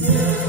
Yeah.